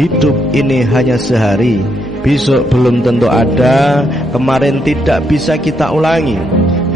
hidup ini hanya sehari. Besok belum tentu ada. Kemarin tidak bisa kita ulangi.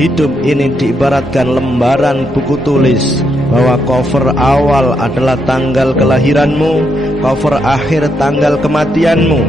Hidup ini diibaratkan lembaran buku tulis Bahwa cover awal adalah tanggal kelahiranmu Cover akhir tanggal kematianmu.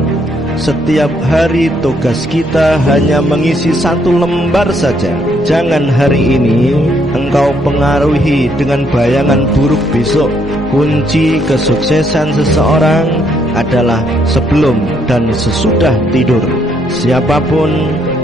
Setiap hari tugas kita hanya mengisi satu lembar saja. Jangan hari ini engkau pengaruhi dengan bayangan buruk besok. Kunci kesuksesan seseorang adalah sebelum dan sesudah tidur. Siapa pun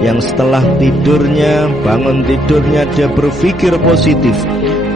yang setelah tidurnya, bangun tidurnya dia berpikir positif,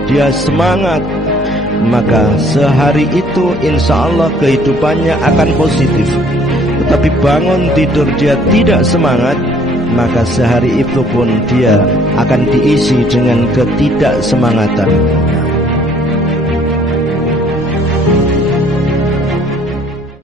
dia semangat, maka sehari itu insya Allah kehidupannya akan positif. Tetapi bangun tidur dia tidak semangat, maka sehari itu pun dia akan diisi dengan ketidaksemangatan.